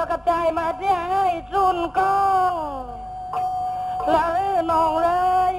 อกระจายมาเสียให้จุนกองแล้วน้องเลย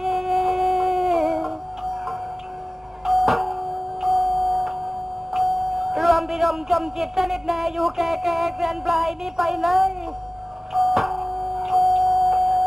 รวมพิรมชมจิตสนิทแน่อยู่แก่แก่เกลียนปลายนี้ไปเลย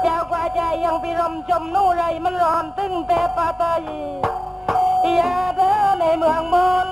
เจ้ากว่าใจยังพิรมชมนู่ไรมันร้อนตึงแต่ปาตายอย่าเดินในเมืองมน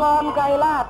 ครไกรลาด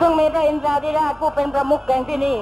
ซึ่งมีพระอินทราธิราชผู้เป็นประมุขแห่งที่นี่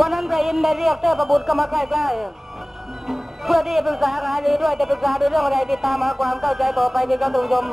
วันนั้นพระอินทร์ได้เรียกเทพบุตรก็มาใกล้ๆเพื่อที่จะปรึกษาหารือด้วยจะปรึกษาด้วยเรื่องอะไรติดตามหาความเข้าใจต่อไปนี้ครับท่านผู้ชม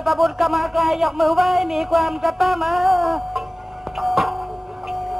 จะเรียกเทพบุตรก็มาไกลยกมือไหว้มีความศรัทธามา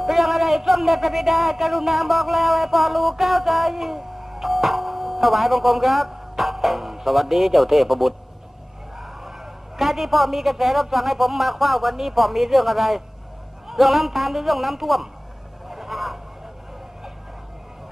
เรื่องอะไรสมเด็จพระบิดากรุณาบอกแล้วให้พ่อลูกก้าวใจถวายบังคมครับ สวัสดีเจ้าเทพบุตรการที่พ่อมีกระแสรับสั่งให้ผมมาคว้าวันนี้พ่อมีเรื่องอะไร เรื่องน้ำทานหรือเรื่องน้ำท่วม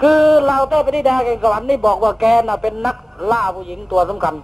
คือเราเทพธิดาแห่งสวรรค์นี่บอกว่าแกน่ะเป็นนักล่าผู้หญิงตัวสำคัญ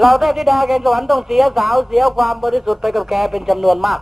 เราเทพธิดาแห่งสวรรค์ต้องเสียสาวเสียความบริสุทธิ์ไปกับแกเป็นจำนวนมาก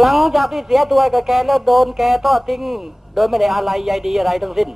หลังจากที่เสียตัวกับแกแล้วโดนแกทอดทิ้ง โดยไม่ได้อะไรใยดีอะไรทั้งสิ้น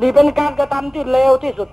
นี่เป็นการกระทำที่เลวที่สุด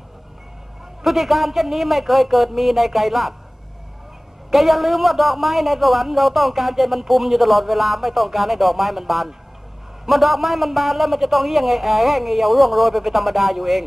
พฤติการเช่นนี้ไม่เคยเกิดมีในไกรลาดแกอย่าลืมว่าดอกไม้ในสวรรค์เราต้องการใจมันพุ่มอยู่ตลอดเวลาไม่ต้องการให้ดอกไม้มันบานมันดอกไม้มันบานแล้วมันจะต้องเหี้ยงไงแอแห้งไงเหี่ยวร่วงโรยไปเป็นธรรมดาอยู่เอง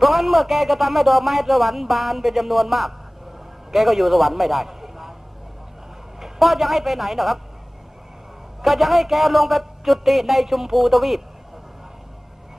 เพราะฉะนั้นเมื่อแกกระทำให้ดอกไม้สวรรค์บานเป็นจำนวนมาก แกก็อยู่สวรรค์ไม่ได้พ่อจะให้ไปไหนนะครับ ก็จะให้แกลงไปจุติในชุมพูทวีป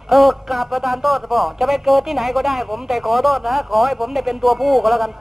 เออกราบประทานโทษพ่อจะไปเกิดที่ไหนก็ได้ ผมแต่ขอโทษนะขอให้ผมได้เป็นตัวผู้ก็แล้วกัน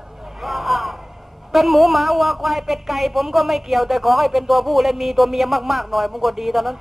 เป็นหมูหมาวัวควายเป็ดไก่ผมก็ไม่เกี่ยว แต่ขอให้เป็นตัวผู้และมีตัวเมียมากๆหน่อยมันก็ดีตอนนั้น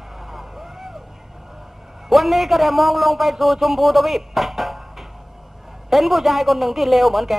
วันนี้ก็ได้มองลงไปสู่ชุมพูทวีป เห็นผู้ชายคนหนึ่งที่เลวเหมือนแก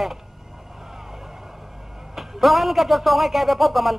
เพราะงั้นก็จะส่งให้แกไปพบกับมัน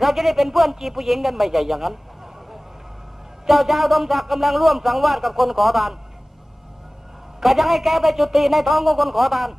เราจะได้เป็นเพื่อนจีผู้หญิงกันไม่ใช่อย่างนั้น เจ้าชาวดมศักดิ์กำลังร่วมสังวาสกับคนขอทาน ก็จะให้แกไปจุติในท้องของคนขอทาน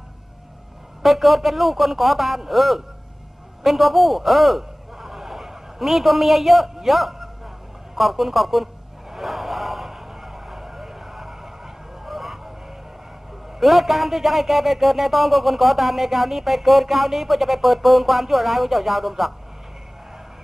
ไปเกิดเป็นลูกคนขอทาน เออ เป็นตัวผู้ เออ มีตัวเมียเยอะ เยอะ ขอบคุณขอบคุณ และการที่จะให้แกไปเกิดในท้องของคนขอทานในคราวนี้ไปเกิดคราวนี้เพื่อจะไปเปิดเผยความชั่วร้ายของเจ้าชาวดมศักดิ์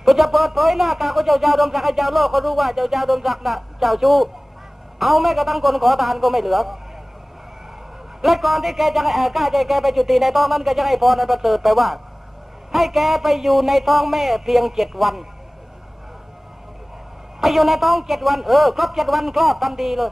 เพื่อจะเปิดเผยหน้ากาของเจ้าชาวดมศักดิ์ให้เจ้าโลกเขารู้ว่าเจ้าชาวดมศักดิ์น่ะเจ้าชู้เอาแม้กระทั่งคนขอทานก็ไม่เหลือ และก่อนที่แกจะให้กล้าใจแกไปจุติในท้องนั้นก็จะให้พรอันประเสริฐไปว่า ให้แกไปอยู่ในท้องแม่เพียงเจ็ดวันไปอยู่ในท้องเจ็ดวันเออครบเจ็ดวันคลอดทันทีเลย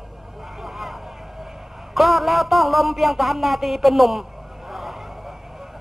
คลอดแล้วต้องลมเพียงสามนาทีเป็นหนุ่ม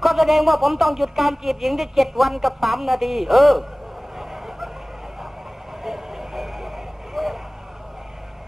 ก็แสดงว่าผมต้องหยุดการจีบหญิงได้เจ็ดวันกับสามนาที เออ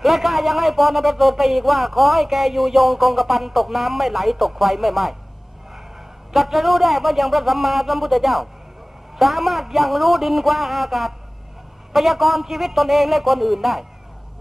และข้ายังให้พรในประเสริฐไปอีกว่า ขอให้แกอยู่ยงคงกระพันตกน้ำไม่ไหลตกไฟไม่ไหม้จัดจะรู้ได้ว่าอย่างพระสัมมาสัมพุทธเจ้า สามารถยังรู้ดินกว่าอากาศพยากรณ์ชีวิตตนเองและคนอื่นได้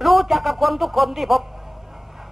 รู้จักกับคนทุกคนที่พบ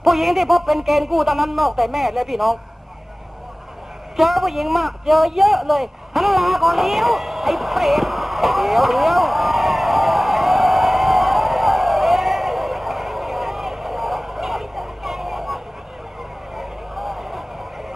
ผู้หญิงที่พบเป็นเกณฑ์กู้ทั้งนั้นนอกแต่แม่และพี่น้อง เจอผู้หญิงมาก เจอเยอะเลยหันลาก่อนเลี้ยวไอ้เปรตเดี๋ยวเดี๋ยว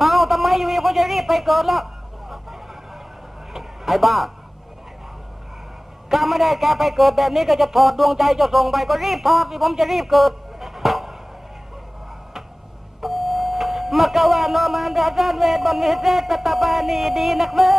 เอาทำไมอยู่ดีผมจะรีบไปเกิดแล้วไอ้บ้าถ้าไม่ได้แกไปเกิดแบบนี้ก็จะถอดดวงใจจะส่งไปก็รีบถอดสิผมจะรีบเกิด กวานโนมันราชานเวทบันมิเศษตะปานีดีนักเนอ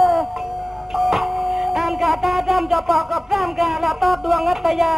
อ่านกาตาจำจะปอกกับซ้ำกาละตอบดวงอัตยา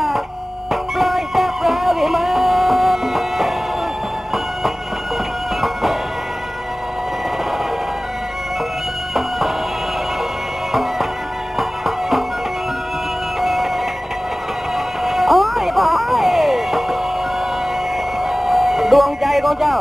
ปล่อยแซ่บแปลวิมันโอ้ยโอ้ยดวงใจของเจ้า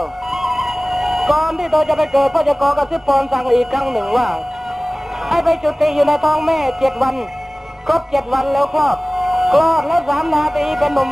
ก่อนที่เธอจะไปเกิดพ่อจะกอกระซิบปอนสั่งอีกครั้งหนึ่งว่า ให้ไปจุติอยู่ในท้องแม่เจ็ดวัน ครบเจ็ดวันแล้วคลอด คลอดแล้วสามนาทีเป็นหนุ่ม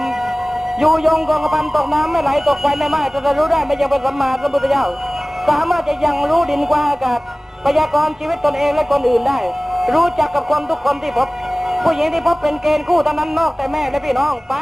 อยู่ยงกองกระพันตกน้ำไม่ไหลตกไฟไม่ไหม้จะรู้ได้ไม่ยังเป็นสัมมาสัมพุทธเจ้า สามารถจะยังรู้ดินกว่าอากาศพยากรณ์ชีวิตตนเองและคนอื่นได้ รู้จักกับคนทุกคนที่พบ ผู้หญิงที่พบเป็นเกณฑ์คู่เท่านั้นนอกแต่แม่และพี่น้องไป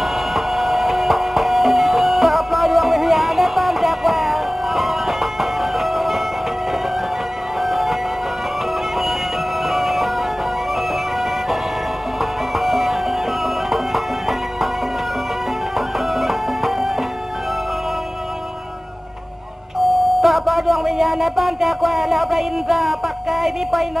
เปิดวงวิญญาณในบ้านจากแววแล้วพระอินทราปักกายนี้ไปไหน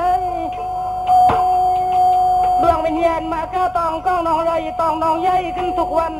ดวงวิญญาณมาก้าตองก้องน้องไรตองน้องใหญ่ขึ้นทุกวัน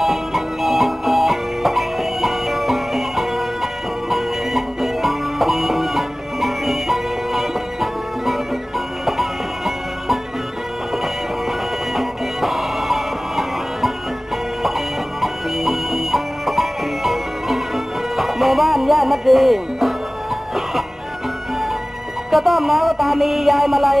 ก็ต้อมน้อยว่าตามียายมาลัย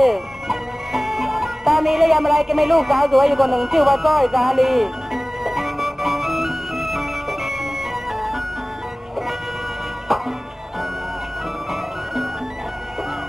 ตามีและยายมาลัยก็มีลูกสาวสวยอยู่คนหนึ่งชื่อว่าก้อยสาลี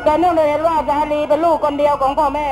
แต่เนื่องด้วยเหตุว่าสาลีเป็นลูกคนเดียวของพ่อแม่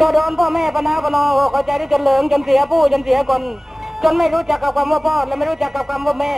ก็โดนพ่อแม่ปนาปนออกเข้าใจที่จนเหลิงจนเสียผู้จนเสียคน จนไม่รู้จักกับคำว่าพ่อและไม่รู้จักกับคำว่าแม่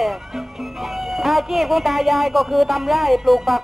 อาชีพของตายายก็คือทำไร่ปลูกผัก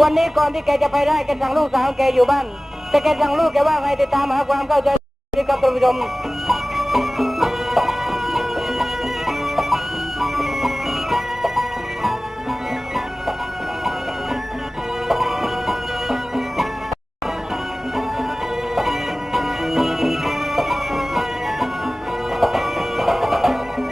วันนี้ก่อนที่แกจะไปได้แกสั่งลูกสาวแกอยู่บ้าน แต่แกสั่งลูกแกว่าไงติดตามหาความเข้าใจดีครับท่านผู้ชม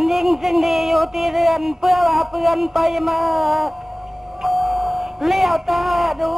ปัญญิงสิ่งดีอยู่ที่เรือนเพื่อว่าเพื่อนไปมาเลี้ยวตาดู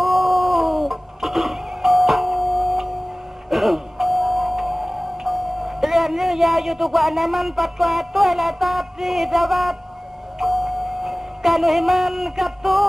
เรือนรือยาอยู่ทุกวันในมันปัดกวาดตัวและตาสีสวัสดกันให้มันกับตู้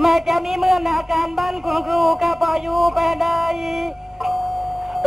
แม้จะมีเมื่อนาการบ้านคุณครูก็พออยู่ไปได้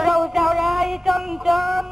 เราเจ้ารา ยจนจน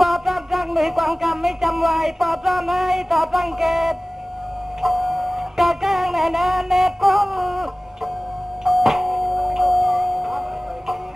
ปอบรับรักหน่วยความกรรมไม่จำไว้ปอบรับให้ต่อสังเกตกะกางแน่นาแน่กง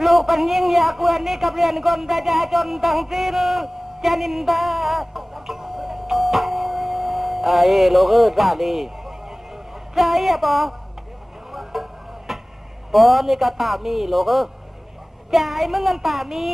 ลูกปัญญิงอยากเวียนนี่กับเรียนคนประชาชนทั้งสิ้นจะนินทาไอ้ลูกเออซาดีใช่อะ ปอปอนี่ก็ตามีลูกเออจ่ายมึงเงินตามี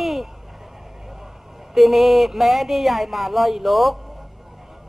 ที่มีแม่ที่ใหญ่มาเลยลูก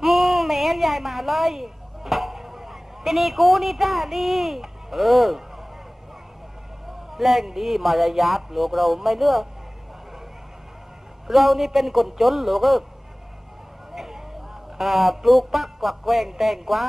อืมแม่ใหญ่มาเลยที่นี่กูนี่จ้าดีเออแรงดีมารยาทลกเราไม่เลือกเรานี่เป็นคนจนลูกเอออ่าปลูกปักกวักแกว่งแตงกว่า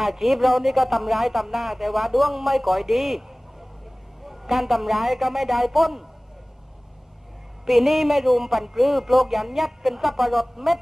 อาชีพเรานี่ก็ทำร้ายทำหน้า แต่ว่าดวงไม่ก่อยดี การทำร้ายก็ไม่ได้พ้นปีนี้ไม่รุมปันปลื้อโปลกยันยัดเป็นสับปะรดเม็ด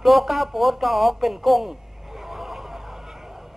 โปลกก้าวโพดก็ออกเป็นกง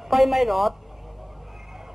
ไปไม่รอด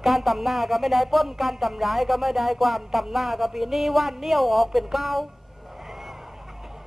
การทำหน้าก็ไม่ได้พ้นการทำร้ายก็ไม่ได้ความทำหน้าก็ปีนี้ว่านเนี้ยวออกเป็นเก้า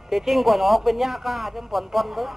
แต่จริงกว่าออกเป็นยาค่าจนผลพนเลย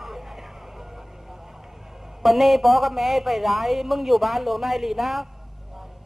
วันนี้พ่อกับแม่ไปไรมึงอยู่บ้านหลวงนายลีนะ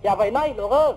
อย่าไปไหนหลวงเออ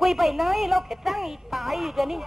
กุยไปไหนเราเข็ดตั้งอีตายจะนี่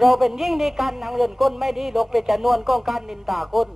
เราเป็นยิ่งในการนางเรือนก้นไม่ดีหลกเป็นจำนวนก้องการนินตาคน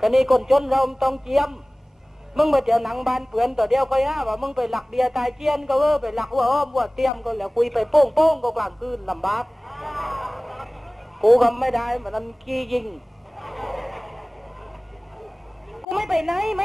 กันนี้คนจนเราต้องเจียม มึงไปเจอหนังบ้านเปือนต่อเดียวก็ย่าว่ามึงไปหลักเบียร์ตายเจียนก็เออไปหลักหัวอ้อมหัวเตรียมก็แล้วคุยไปโป้งโป้งก็กลางคืนลำบากกูก็ไม่ได้มันนั้นขี้ยิง ไม่ไปไหนไหม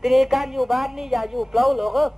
ทีนี้การอยู่บ้านนี่อย่าอยู่เปล่าหรอกเออ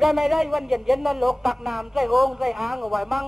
ได้ไม่ได้วันเย็นๆนั่นหรอกตักน้ำใส่โองใส่อ่างเอาไว้มั่ง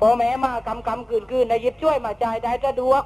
พอแม่มากำกำคืนคืนในยิบช่วยมาจ่ายได้สะดวก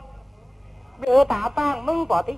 เดือตาตั้งมึงปอติ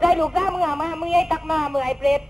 ได้ลูกจ้ามึงอามามึงไอ้ตักน้ำมึงไอ้เปรต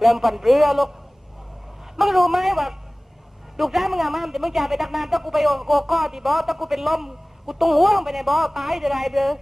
เริ่มปั่นเรือลูกมึงรู้ไหมว่าลูกจ้ามึงอามาแต่มึงจะไปตักน้ำถ้ากูไปโอก้อที่บอถ้ากูเป็นลม กูต้องห่วงไปในบ่อตายจะได้เบลอ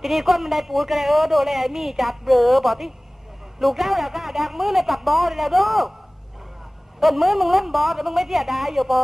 ทีนี้คนมันได้ปูดกันเลยเออโดนเลยไอ้มีจับเบลอบอกที่ลูกเจ้าอยากกล้าดักมือในปรับบ่อเลยแล้วดูต้นมือมึงเล่นบ่อแต่มึงไม่เสียดายอยู่ปอ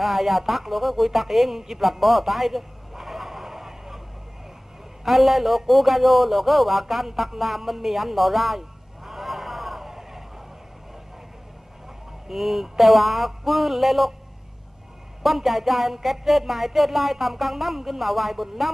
อ่าอย่าตักหรอกก็คุยตักเองจิบหลับบ่อตายด้วยอะไรหรอกกูก็รู้หรอกก็ว่าการตักน้ำมันมีอันหน่อร้ายแต่ว่าปืนเลยลูก ป้อมจ่ายจ่ายเก็บเศษไม้เศษลายทำกลางน้ำขึ้นมาไหวบนน้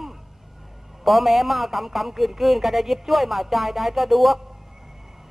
ำพอแม่มากำกำกืนกืนก็ได้ยิบช่วยมาจ่ายได้สะดวก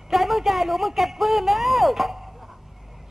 ใจมึงจ่ายหรือมึงเก็บปืนเนอะ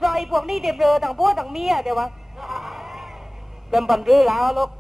ซอยพวกนี้เด็บเรือต่างพวกต่างเมียเดี๋ยววะเป็นปันรือแล้วลูก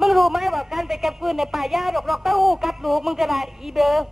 มึงรู้ไหมว่าการไปเก็บปืนในป่าหญ้าดอกดอกเต้าหู้กัดลูกมึงจะได้อีเบอร์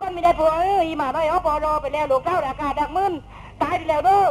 ก็ไม่ได้พวเอออีหมาได้เอาปอรอไปแล้วลูกเจ้าราคาดักมึนตายไปแล้วเด้อ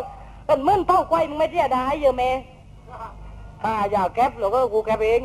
เป็นมึนเท่าไกวมึงไม่เสียดายเยอะแม่ ถ้าอยากแก็บเราก็กูแก็บเอง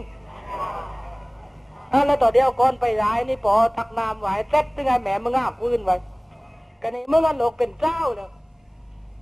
ถ้าแล้วต่อเดียวก่อนไปร้ายนี่พอตักน้ำไหวเซ็ตตึงไงแหมมึงอ้าพื้นไว้กันนี้มึงอันหลกเป็นเจ้าแล้ว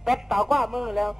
เป็ดเต่ากว่ามือแล้ว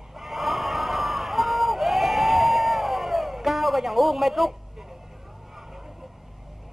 ก้าวก็อย่างอุ้งไม่ทุก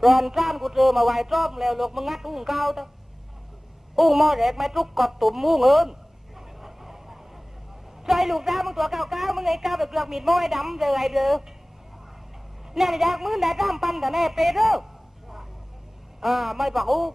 รอนจ้านกูเจอมาไหวจอมแล้วหลกมึงงัดอุ้งก้าวเถอะอุ้งมอแรกไม่ทุกกดตุ่มอุ้งเอิ ใส่ลูกสาวมึงตัวเก้าวก้ามึงไอ้ก้าไปเกลือกมีดม้อยดำเลยไอ้เด้อแน่อยากมือไหนตามปันแต่แน่เปรตเด้ออ่าไม่ปักอุ้ง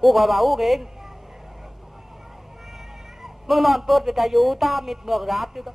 กูขอปักอุ้งเองมึงนอนเปิดไปแต่อยู่ตามมิดเมือกรัดอยู่ก็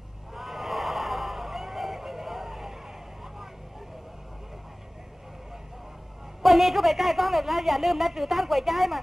วันนี้ก็ไปใกล้กล้องเลยนะอย่าลืมนะสื่อท่านกวยใจมา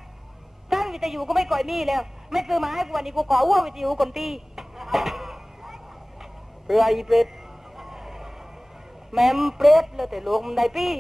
ท่านวิทยุก็ไม่ก่อยมีแล้ว ไม่ซื้อมาให้กูวันนี้กูขออ้วกวิทยุคนตี เพื่ออีเปรตแม่มเปรตแล้วแต่ลูกมันได้พี่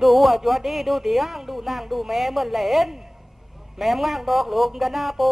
ดูหัวจวดดีดูตีอ้างดูนางดูแม่เหมือนเหลนแม่มง้างดอกลูกมันกันหน้าโป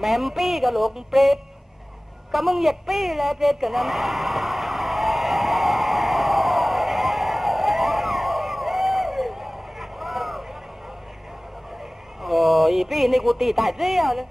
แม่มปี้กับลูกเปรตก็มึงเหยียดปี้แล้วเปรตกันนั้นโอ้ยปี้นี่กูตีตายเสียเลย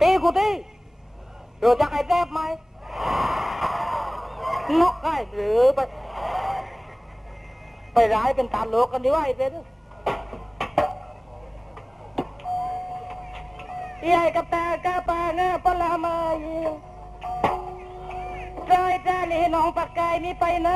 ตีกูตี รู้จักไอ้แทบไหมนกไอ้หรือไป ไปร้ายเป็นตามโลกกันดีว่าไอ้เปรตยายกับตากาปาหน้าปลามาเยจอยจ้านี่น้องปักไก่นี่ไปไหน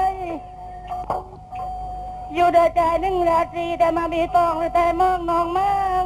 อยู่เดินใจหนึ่งราตรีแต่มามีตองแต่เมืองน้องเมือง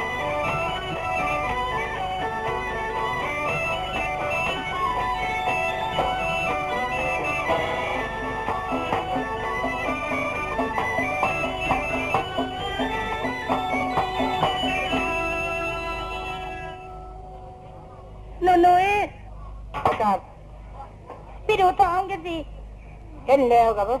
แล้วครับ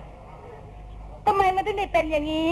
ทำไมมันถึงได้เป็นอย่างนี้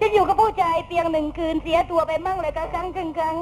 จะอยู่กับผู้ชายเพียงหนึ่งคืนเสียตัวไปมั่งเลยก็ครั้งครึ่งครั้ง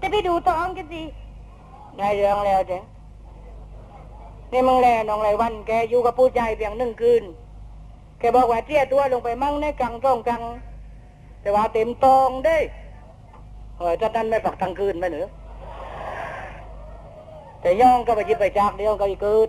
จะไปดูท้องกันสินายเรื่องแล้วเจ้นี่มึงแลน้องไรวัน แกอยู่กับผู้ชายเพียงหนึ่งคืน แกบอกว่าเสียตัวลงไปมั่งในกลางท้องกลางแต่ว่าเต็มตองเด้เฮ้ยถ้านั้นไม่ปักทั้งคืนไหมเหนือแต่ย่องก็ไปยิบไปจากเดียวก็อีกเกิด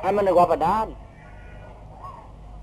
ให้มันนึกว่าประดาน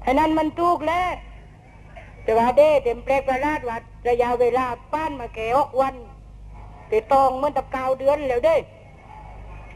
ไอ้นั้นมันถูกแล้วแต่ว่าเด้เต็มเปลกประลาดว่าระยะเวลาป้านมาแก่อกวันติดตองเหมันตับเกาวเดือนแล้วเด้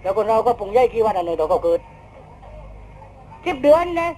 แล้วคนเราก็ปุ่งใหญ่กี่วันอันหนึ่งเราก็เกิดสิบเดือนนะ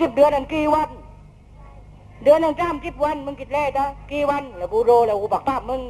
สิบเดือนอันกี่วัน เดือนหนึ่งจ้ามสิบวันมึงคิดแล้วจ้ะกี่วัน แล้วกูโรแล้วกูบักตามมึง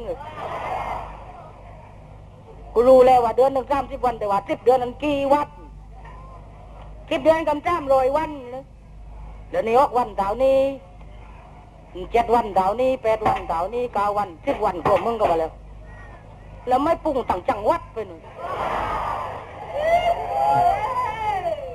กูรู้แล้วว่าเดือนหนึ่งสามสิบวันแต่ว่าสิบเดือนนั้นกี่วัน สิบเดือนกำจ้ามรอยวันเลยเดี๋ยวนี้หกวันเสาร์นี้เจ็ดวันเสาร์นี้แปดวันเสาร์นี้เก้าวันสิบวันรวมมึงก็มาแล้ว แล้วไม่ปรุงต่างจังหวัดไปหนึ่ง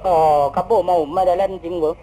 อ๋อกระโปรงเมาไม่ได้เล่นจริงเหรอ